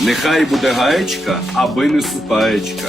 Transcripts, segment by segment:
Нехай буде гаєчка, аби не супаєчка.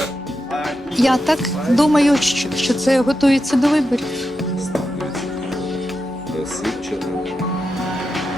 Я так думаю, що, що це готується до виборів.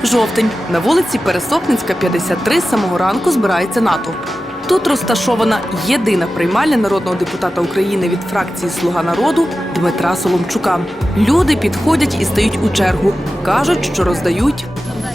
Жовтень. На вулиці Пересопницька, 53 з самого ранку збирається натовп. Тут розташована єдина приймальня народного депутата України від фракції Слуга народу Дмитра Соломчука. Люди підходять і стають у чергу. кажуть, що роздають.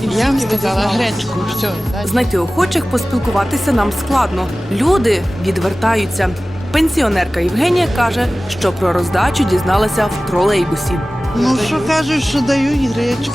Я вам сказала гречку. Все. Знайти охочих поспілкуватися нам складно. Люди відвертаються. Пенсіонерка Євгенія каже, що про роздачу дізналася в тролейбусі. Ну що кажуть, що дають гречку.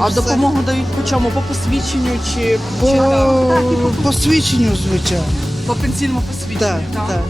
А допомогу дають по чому? По посвідченню чи, по, чи так? по свідченню, звичайно. по пенсійному посвідченню? Так, так.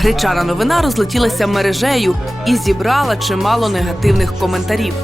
Гречана новина розлетілася мережею і зібрала чимало негативних коментарів.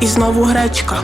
І знову гречка.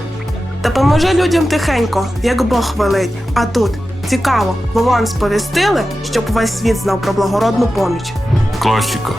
Допоможи людям тихенько, як Бог велить. А тут цікаво, бо вам сповістили, щоб весь світ знав про благородну поміч. Класика.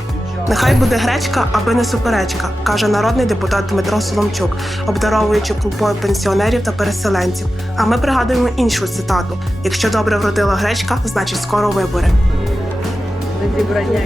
Нехай буде гречка, аби не суперечка, каже народний депутат Дмитро Соломчук, обдаровуючи купою пенсіонерів та переселенців. А ми пригадуємо іншу цитату: якщо добре вродила гречка, значить скоро вибори.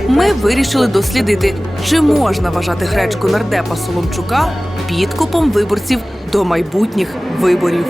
Ми вирішили дослідити, чи можна вважати гречку нардепа Соломчука підкупом виборців до майбутніх виборів.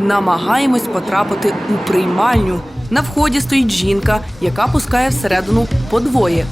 Намагаємось потрапити у приймальню. На вході стоїть жінка, яка пускає всередину по двоє.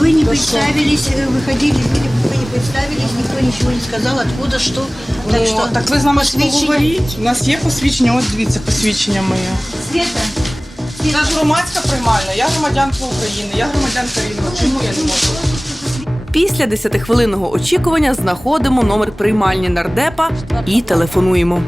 Вы не представились, э, выходили, вы не представились, никто ничего не сказал, откуда, что. Так что, Так ви з нами ж посвідчення- поговоріть. У нас є посвідчення, от дивіться, посвідчення моє. Света, Це ж громадська приймальна. Я громадянка України, я громадянка Рівного. Чому я не можу? Після 10-хвилинного очікування знаходимо номер приймальні нардепа і телефонуємо.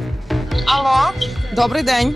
Алло, Добрий день.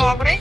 добрий.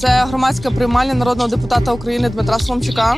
Це громадська приймальня народного депутата України Дмитра Соломчука.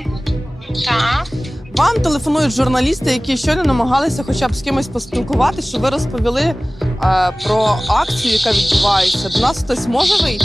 Так. Вам телефонують журналісти, які щойно намагалися хоча б з кимось поспілкуватися, щоб ви розповіли е, про акцію, яка відбувається. До нас хтось може вийти?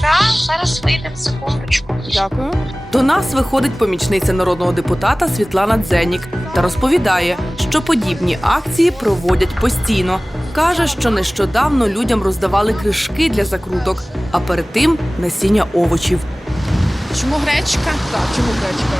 Так, зараз вийдемо секундочку. Дякую. До нас виходить помічниця народного депутата Світлана Дзенік та розповідає, що подібні акції проводять постійно. Каже, що нещодавно людям роздавали кришки для закруток, а перед тим насіння овочів. Чому гречка? Так, чому гречка?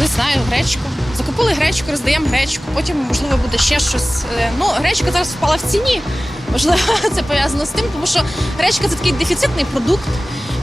Не знаю, гречку. Закупили гречку, роздаємо гречку. Потім, можливо, буде ще щось. Е, Ну, гречка зараз впала в ціні. Можливо, це пов'язано з тим, тому що гречка це такий дефіцитний продукт.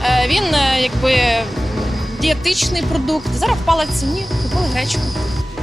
Е, Він е, якби дієтичний продукт. Зараз впала в ціні, купили гречку.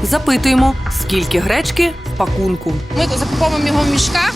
Запитуємо, скільки гречки в пакунку. Ми закуповуємо його в мішках.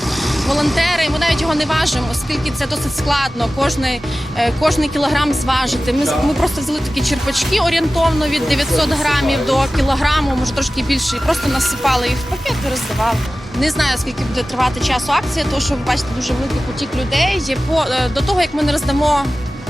Волонтери, ми навіть його не важимо, оскільки це досить складно. Кожний, е, кожний кілограм зважити. Ми, з- ми просто взяли такі черпачки орієнтовно від 900 грамів до кілограму, може трошки більше, і просто насипали їх в пакет і роздавали. Не знаю, скільки буде тривати часу акція, тому що ви бачите дуже великий потік людей. Є по е, до того, як ми не роздамо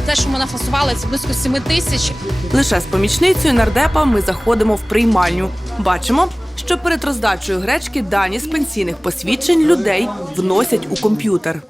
те, що ми нафасували, це близько 7 тисяч. Лише з помічницею нардепа ми заходимо в приймальню. Бачимо, що перед роздачею гречки дані з пенсійних посвідчень людей вносять у комп'ютер.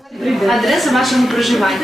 Адреса вашого проживання.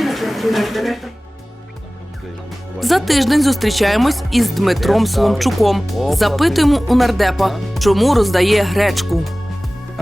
За тиждень зустрічаємось із Дмитром Соломчуком. Запитуємо у нардепа, чому роздає гречку.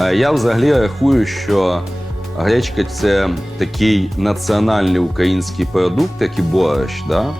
Е, Я взагалі рахую, що гречка це такий національний український продукт, як і борщ, да?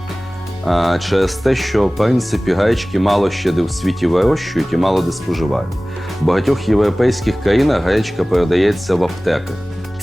Через те, що в принципі гречки мало ще де в світі вирощують і мало де споживають. В багатьох європейських країнах гречка передається в аптеках.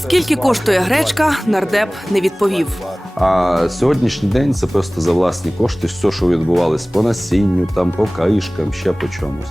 Скільки коштує гречка, нардеп не відповів. А сьогоднішній день це просто за власні кошти, все, що відбувалось по насінню, там по кришкам, ще по чомусь.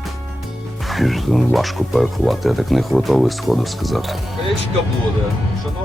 Ну, Важко порахувати, я так не готовий сходу сказати.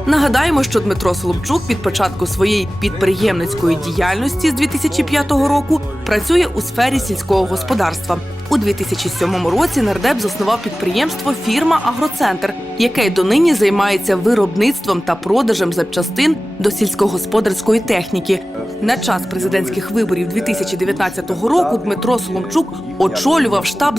Нагадаємо, що Дмитро Соломчук від початку своєї підприємницької діяльності з 2005 року працює у сфері сільського господарства. У 2007 році нардеп заснував підприємство фірма Агроцентр, яке донині займається виробництвом та продажем запчастин до сільськогосподарської техніки. На час президентських виборів 2019 року Дмитро Соломчук очолював штаб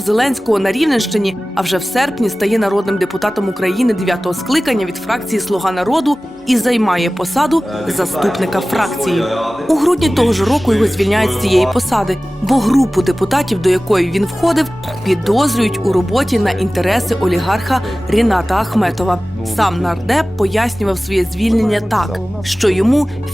Зеленського на Рівненщині, а вже в серпні стає народним депутатом України 9-го скликання від фракції Слуга народу і займає посаду заступника фракції. У грудні того ж року його звільняють з цієї посади, бо групу депутатів, до якої він входив, підозрюють у роботі на інтереси олігарха Ріната Ахметова. Сам нардеп пояснював своє звільнення так, що йому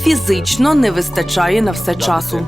фізично не вистачає на все часу.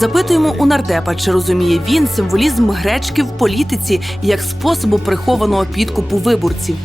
Запитуємо у нардепа, чи розуміє він символізм гречки в політиці як способу прихованого підкупу виборців.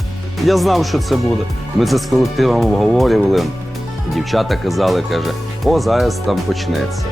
Я знав, що це буде. Ми це з колективом обговорювали. Дівчата казали, каже, о, зараз там почнеться.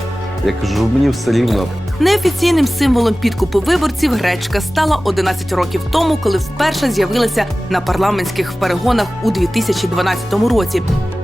Я кажу, мені все рівно. Неофіційним символом підкупу виборців гречка стала 11 років тому, коли вперше з'явилася на парламентських перегонах у 2012 році.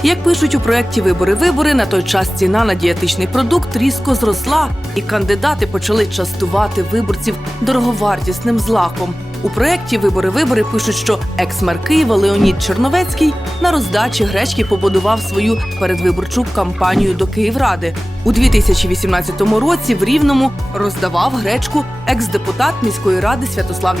Як пишуть у проєкті Вибори вибори, на той час ціна на дієтичний продукт різко зросла, і кандидати почали частувати виборців дороговартісним злаком. У проєкті Вибори вибори пишуть, що екс-мер Києва Леонід Черновецький на роздачі гречки побудував свою передвиборчу кампанію до Київради. У 2018 році в Рівному роздавав гречку екс-депутат міської ради Святослав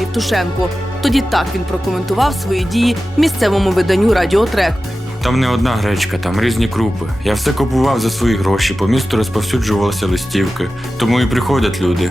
Євтушенко. Тоді так він прокоментував свої дії місцевому виданню Радіотрек. Там не одна гречка, там різні крупи. Я все купував за свої гроші, по місту розповсюджувалися листівки, тому і приходять люди.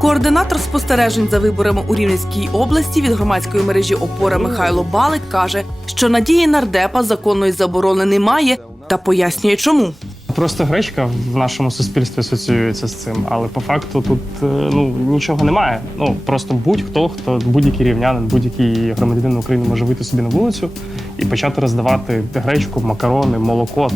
Координатор спостережень за виборами у Рівненській області від громадської мережі Опора Михайло Балик каже, що надії нардепа законної заборони немає, та пояснює, чому. Просто гречка в нашому суспільстві асоціюється з цим, але по факту тут е, ну нічого немає. Ну просто будь-хто, хто будь-який рівнянин, будь-який громадянин України може вийти собі на вулицю і почати роздавати гречку, макарони, молоко,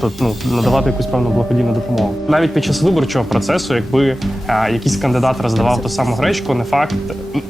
тобто ну надавати якусь певну благодійну допомогу. Навіть під час виборчого процесу, якби е, якийсь кандидат роздавав ту саму гречку, не факт,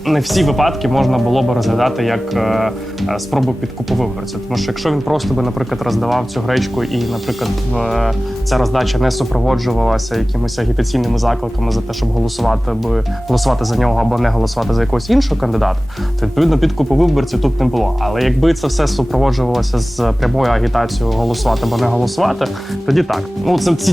не всі випадки можна було б розглядати як е, е, спробу підкупу виборця. Тому що якщо він просто би, наприклад, роздавав цю гречку і, наприклад, в ця роздача не супроводжувалася якимись агітаційними закликами за те, щоб голосувати аби голосувати за нього або не голосувати за якогось іншого кандидата, то відповідно підкупу виборців тут не було. Але якби це все супроводжувалося з прямою агітацією голосувати або не голосувати, тоді так. Ну це ці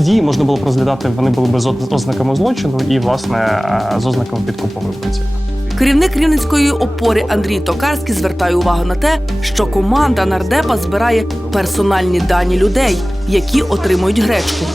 дії можна було б розглядати. Вони були б з ознаками злочину і власне е, з ознаками підкупу виборців. Керівник рівненської опори Андрій Токарський звертає увагу на те, що команда нардепа збирає персональні дані людей, які отримують гречку.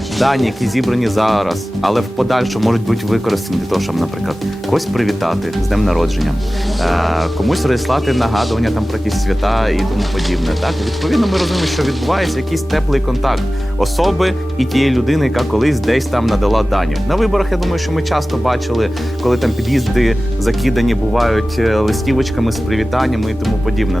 Дані, які зібрані зараз, але в подальшому можуть бути використані для того, щоб, наприклад, когось привітати з днем народження, е, комусь розіслати нагадування там про якісь свята і тому подібне. Так, відповідно, ми розуміємо, що відбувається якийсь теплий контакт особи і тієї людини, яка колись десь там надала дані. На виборах я думаю, що ми часто бачили, коли там під'їзди закидані бувають е, листівочками з привітаннями і тому подібне.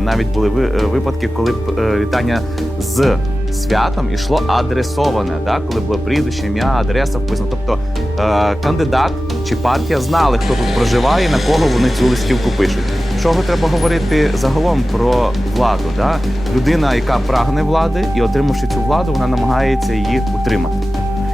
Навіть були е, випадки, коли вітання з святом ішло адресоване, да? коли було прізвище, ім'я, адреса вписано. Тобто е, кандидат чи партія знали, хто тут проживає, на кого вони цю листівку пишуть. Чого треба говорити загалом про владу? Да? Людина, яка прагне влади, і отримавши цю владу, вона намагається її утримати.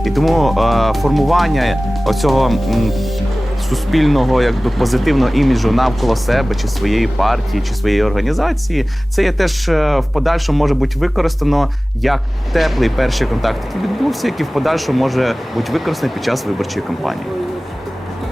І тому е, формування оцього суспільного якби позитивного іміджу навколо себе чи своєї партії, чи своєї організації, це є теж е, в подальшому може бути використано як теплий перший контакт, який відбувся, який в подальшому може бути використаний під час виборчої кампанії.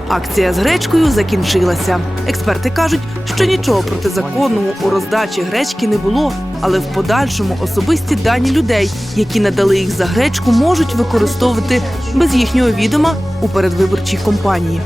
Акція з гречкою закінчилася. Експерти кажуть, що нічого протизаконного у роздачі гречки не було, але в подальшому особисті дані людей, які надали їх за гречку, можуть використовувати без їхнього відома у передвиборчій кампанії.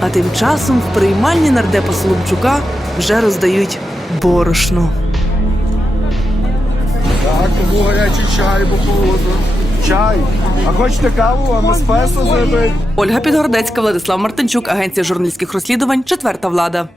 А тим часом в приймальні нардепа Соломчука вже роздають борошно. Так, був гарячий чай, бо холодно. Чай. А хочете каву, а ми еспресо зробити? Ольга Підгородецька, Владислав Мартинчук, агенція журналістських розслідувань, четверта влада.